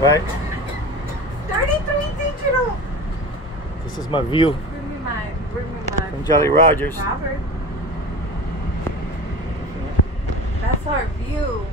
Right? 33 digital. This is my view Bring me my, bring me my. from Jolly Rogers. Robert. That's our view.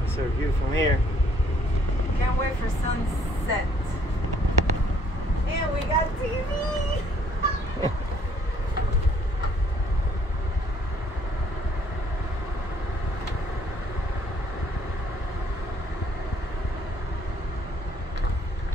That's our view from here. Can't wait for sunset. And we got TV.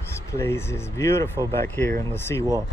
This place is beautiful back here in the seawall.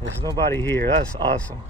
There's nobody here. That's awesome.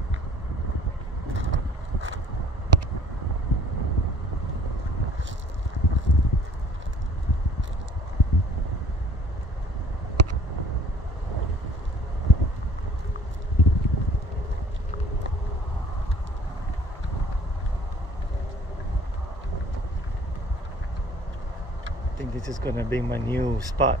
Think this is gonna be my new spot.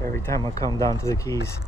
Every time I come down to the Keys.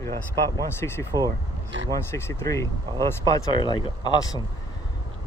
We got spot 164. This is 163. All the spots are like awesome.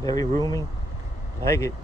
Very roomy. Like it.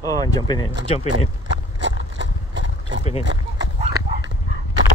Oh, I'm jumping in. I'm jumping in. Jumping in.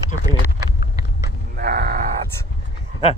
Jumping in. Not.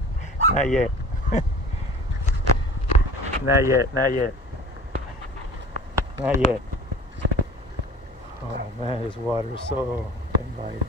not yet. not yet. Not yet. Not yet. Oh man, this water is so inviting.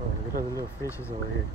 Oh, look at the little fishes over here.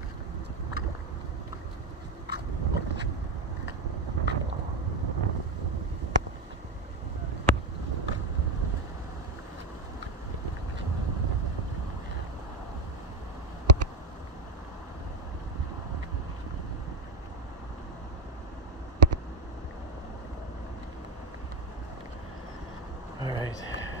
All right.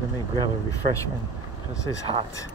Let me grab a refreshment. This is hot.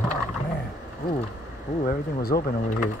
Oh man. Ooh. Ooh, everything was open over here.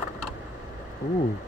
Ooh.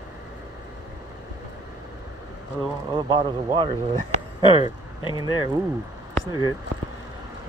All the, all the bottles of water over there. hanging there. Ooh. Still good.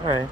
Alright.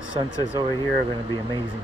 Sunsets over here are gonna be amazing.